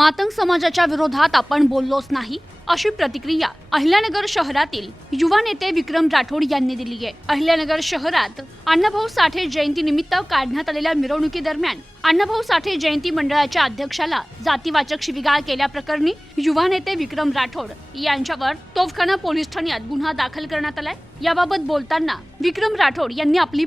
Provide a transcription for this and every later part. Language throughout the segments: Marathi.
मातंग समाजाच्या विरोधात आपण बोललोच नाही अशी प्रतिक्रिया अहिल्यानगर शहरातील युवा नेते विक्रम राठोड यांनी दिली आहे. अहिल्यानगर शहरात अण्णाभाऊ साठे जयंती निमित्त काढण्यात आलेल्या मिरवणुकीदरम्यान अण्णाभाऊ साठे जयंती मंडळाच्या अध्यक्षाला जातीवाचक शिवीगाळ केल्याप्रकरणी युवा नेते विक्रम राठोड यांच्यावर तोफखाना पोलीस ठाण्यात गुन्हा दाखल करण्यात आलाय. याबाबत बोलताना विक्रम राठोड यांनी आपली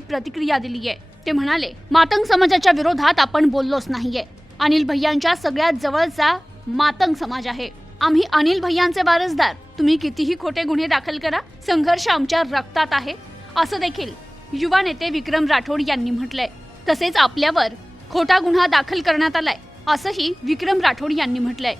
प्रतिक्रिया दिली आहे. ते म्हणाले मातंग समाजाच्या विरोधात आपण बोललोच नाहीये. अनिल भैयांच्या सगळ्यात जवळचा मातंग समाज आहे. आम्ही अनिल भैयांचे वारसदार. तुम्ही कितीही खोटे गुन्हे दाखल करा संघर्ष आमच्या रक्तात आहे असं देखील युवा नेते विक्रम राठोड यांनी म्हटलंय. तसेच आपल्यावर खोटा गुन्हा दाखल करण्यात आलाय असंही विक्रम राठोड यांनी म्हटलंय.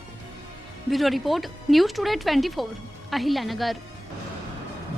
Bureau report news today twenty four Ahilyanagar.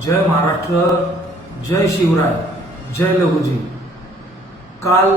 जय महाराष्ट्र जय शिवराय जय लहुजी काल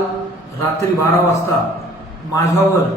रात्री बारा वाजता माझ्यावर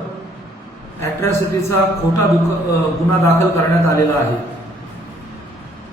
ॲट्रॅसिटीचा खोटा दुख गुन्हा दाखल करण्यात आलेला आहे.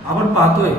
आपण पाहतोय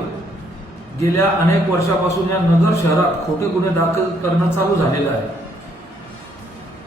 गेल्या अनेक वर्षापासून या नगर शहरात खोटे गुन्हे दाखल करणं चालू झालेलं आहे.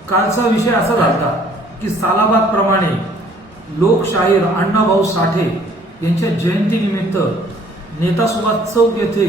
कालचा विषय असा झाला की सालाबाद प्रमाणे लोकशाहीर अण्णाभाऊ साठे यांच्या जयंतीनिमित्त नेता सुभाष चौक येथे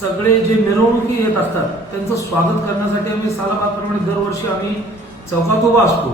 सगळे जे मिरवणुकी येत असतात त्यांचं स्वागत करण्यासाठी आम्ही सालाबाद प्रमाणे दरवर्षी आम्ही चौकात उभा असतो.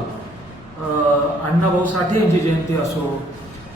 अण्णाभाऊ साठे यांची जयंती असो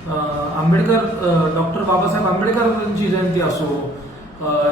आंबेडकर डॉक्टर बाबासाहेब आंबेडकर यांची जयंती असो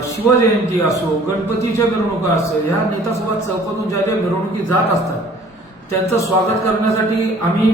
शिवजयंती असो गणपतीच्या मिरवणुका असो ह्या नेता चौकातून ज्या ज्या मिरवणुकी जात असतात त्यांचं स्वागत करण्यासाठी आम्ही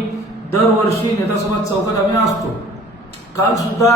दरवर्षी नेता चौकात आम्ही असतो. काल सुद्धा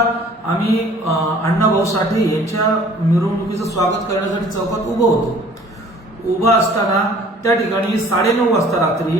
आम्ही अण्णाभाऊ साठे यांच्या मिरवणुकीचं स्वागत करण्यासाठी चौकात उभं होतो. उभं असताना त्या ठिकाणी साडेनऊ वाजता रात्री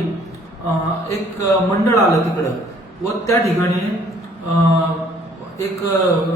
एक मंडळ आलं तिकडं. व त्या ठिकाणी एक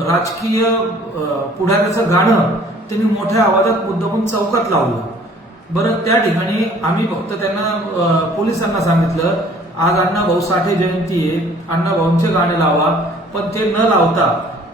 राजकीय पुढाऱ्याचं गाणं त्यांनी मोठ्या आवाजात मुद्दामून चौकात लावलं. बरं त्या ठिकाणी आम्ही फक्त त्यांना पोलिसांना सांगितलं आज अण्णाभाऊ साठे जयंती आहे अण्णाभाऊंचे गाणे लावा पण ते न लावता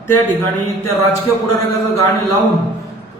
त्या ठिकाणी त्या राजकीय पुढाऱ्याचं गाणे लावून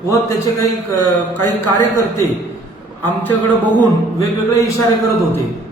व त्याचे काही क- काही कार्यकर्ते आमच्याकडे बघून वेगवेगळे इशारे करत होते.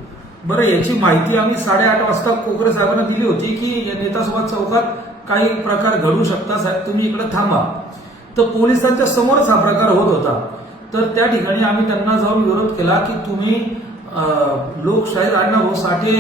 बरं याची माहिती आम्ही साडेआठ वाजता कोकरे साहेबांना दिली होती की या नेता चौकात काही प्रकार घडू शकता साहेब तुम्ही इकडे थांबा. तर पोलिसांच्या समोरच हा प्रकार होत होता. तर त्या ठिकाणी आम्ही त्यांना जाऊन विरोध केला की तुम्ही अं, लोकशाहीर अण्णाभाऊ साठे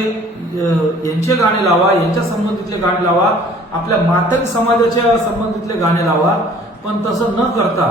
यांचे गाणे लावा यांच्या संबंधितले गाणे लावा आपल्या मातंग समाजाच्या संबंधितले गाणे लावा. पण तसं न करता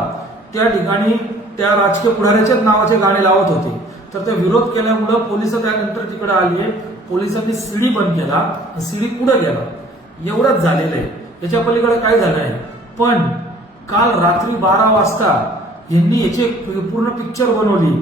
त्या ठिकाणी त्या राजकीय पुढाऱ्याच्याच नावाचे गाणे लावत होते. तर ते विरोध केल्यामुळं पोलीस त्यानंतर तिकडे आले पोलिसांनी सीडी बंद केला. सीडी पुढे गेला? एवढंच झालेलं आहे. याच्या पलीकडे काय झालं आहे? पण काल रात्री बारा वाजता यांनी याची पूर्ण पिक्चर बनवली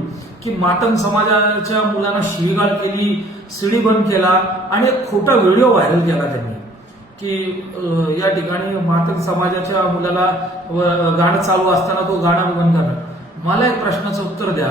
की मातम समाजाच्या मुलांना शिवीगाळ केली सीडी बंद केला आणि एक खोटा व्हिडिओ व्हायरल केला त्यांनी. की या ठिकाणी मातम समाजाच्या मुलाला गाणं चालू असताना तो गाणं बंद करणं मला एक प्रश्नाचं उत्तर द्या.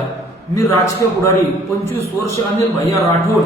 मी राजकीय पुढारी पंचवीस वर्ष अनिल भैया राठोड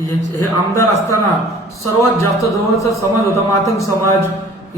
हे आमदार असताना सर्वात जास्त जवळचा समाज होता मातंग समाज.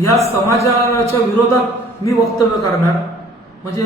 या समाजाच्या विरोधात मी वक्तव्य करणार. म्हणजे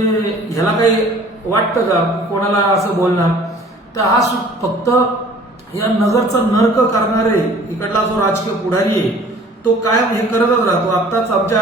ह्याला काही वाटतं का? कोणाला असं बोलणार? तर हा फक्त या नगरचा नर्क करणारे इकडला जो राजकीय पुढारी आहे तो कायम हे करतच राहतो. आत्ताच आमच्या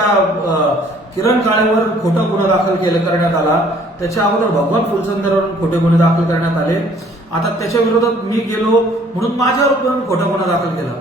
किरण काळेवर खोटा गुन्हा दाखल केला करण्यात आला. त्याच्या अगोदर भगवान फुलचंदरवर खोटे गुन्हे दाखल करण्यात आले. आता त्याच्या विरोधात मी गेलो म्हणून माझ्यावर पण खोटा गुन्हा दाखल केला.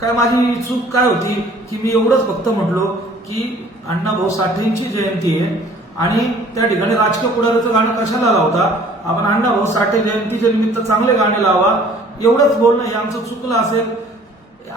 काय माझी चूक काय होती की मी एवढंच फक्त म्हटलो की अण्णाभाऊ साठेंची जयंती आहे आणि त्या ठिकाणी राजकीय पुढाऱ्याचं गाणं कशाला लावता? आपण अण्णाभाऊ साठे जयंतीच्या निमित्त चांगले गाणे लावा. एवढंच बोलणं हे आमचं चुकलं असेल.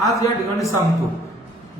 आज या ठिकाणी सांगतो.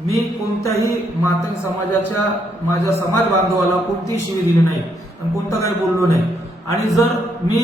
मी कोणत्याही मातंग समाजाच्या माझ्या समाज बांधवाला कोणतीही शिवी दिली नाही आणि कोणतं काही बोललो नाही. आणि जर मी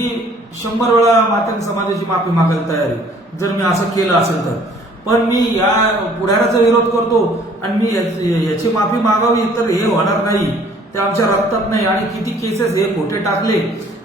शंभर वेळा मातंग समाजाची माफी मागायला तयार आहे जर मी असं केलं असेल तर. पण मी या पुढाऱ्याचा विरोध करतो आणि मी याची माफी मागावी तर हे होणार नाही. ते आमच्या रक्तात नाही आणि किती केसेस हे खोटे टाकले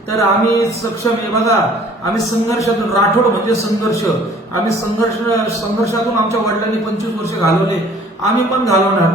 तर आम्ही सक्षम हे बघा आम्ही संघर्षातून राठोड म्हणजे संघर्ष. आम्ही संघर्ष संघर्षातून आमच्या वडिलांनी पंचवीस वर्ष घालवले. आम्ही पण घालवणार.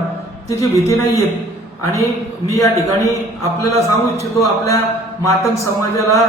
त्याची भीती नाहीये. आणि मी या ठिकाणी आपल्याला सांगू इच्छितो आपल्या मातंग समाजाला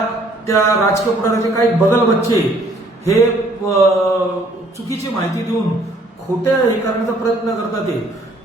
त्या राजकीय पुढाऱ्याचे काही बगल बच्चे हे चुकीची माहिती देऊन खोट्या हे करण्याचा प्रयत्न करतात ते.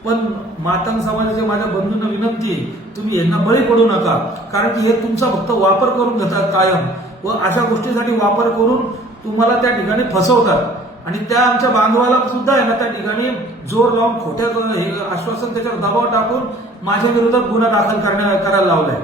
पण मातंग समाजाच्या माझ्या बंधूंना विनंती तुम्ही यांना बळी पडू नका. कारण की हे तुमचा फक्त वापर करून घेतात कायम. व अशा गोष्टीसाठी वापर करून तुम्हाला त्या ठिकाणी फसवतात. आणि त्या आमच्या बांधवाला सुद्धा आहे ना त्या ठिकाणी जोर लावून खोट्या हे आश्वासन त्याच्यावर दबाव टाकून माझ्या विरोधात गुन्हा दाखल करण्या करायला लावलाय.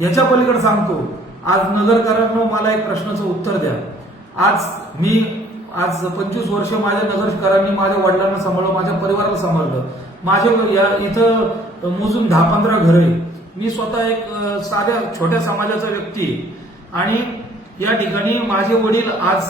याच्या पलीकडे सांगतो. आज नगरकरांनो मला एक प्रश्नाचं उत्तर द्या. आज मी आज पंचवीस वर्ष माझ्या नगरकरांनी माझ्या वडिलांना सांभाळलं माझ्या परिवाराला सांभाळलं. माझे या इथं मोजून दहा पंधरा घर आहे मी स्वतः एक साध्या छोट्या समाजाचा व्यक्ती आणि या ठिकाणी माझे वडील आज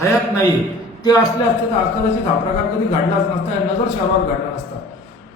हयात नाही ते असले असते तर कदाचित हा प्रकार कधी घडलाच नसता या नगर शहरावर घडला नसता.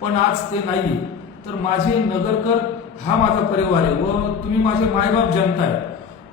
पण आज ते नाही तर माझे नगरकर हा माझा परिवार आहे व तुम्ही माझे मायबाप जनता आहे.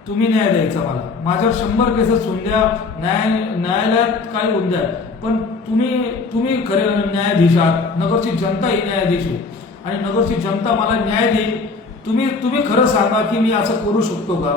तुम्ही न्याय द्यायचा मला. माझ्यावर शंभर केसेस होऊन द्या न्याय न्यायालयात काही होऊन द्या पण तुम्ही तुम्ही खरे न्यायाधीश आहात. नगरची जनता ही न्यायाधीश आहे. आणि नगरची जनता मला न्याय देईल. तुम्ही तुम्ही खरं सांगा की मी असं करू शकतो का?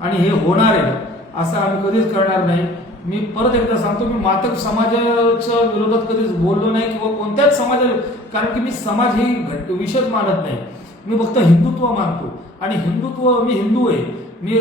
आणि हे होणार आहे. असं आम्ही कधीच करणार नाही. मी परत एकदा सांगतो मी मातक समाजाच्या विरोधात कधीच बोललो नाही किंवा कोणत्याच समाजा कारण की मी समाज ही घट विषयच मानत नाही. मी फक्त हिंदुत्व मानतो. आणि हिंदुत्व मी हिंदू आहे. मी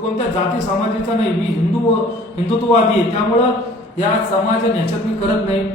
कोणत्या जाती समाजाचा नाही. मी हिंदू हिंदुत्ववादी आहे. त्यामुळं या समाजाने ह्याच्यात मी करत नाही.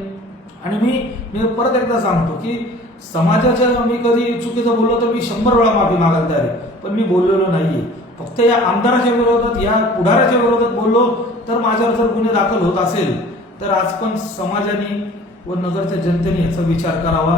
आणि मी मी परत एकदा सांगतो की समाजाच्या मी कधी चुकीचं बोललो तर मी शंभर वेळा माफी मागायला तयार आहे. पण मी बोललेलो नाही फक्त या आमदाराच्या विरोधात या पुढाऱ्याच्या विरोधात बोललो तर माझ्यावर जर गुन्हे दाखल होत असेल तर आज पण समाजाने व नगरच्या जनतेने याचा विचार करावा.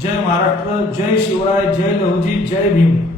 जय महाराष्ट्र जय शिवराय जय लवजी जय भीम.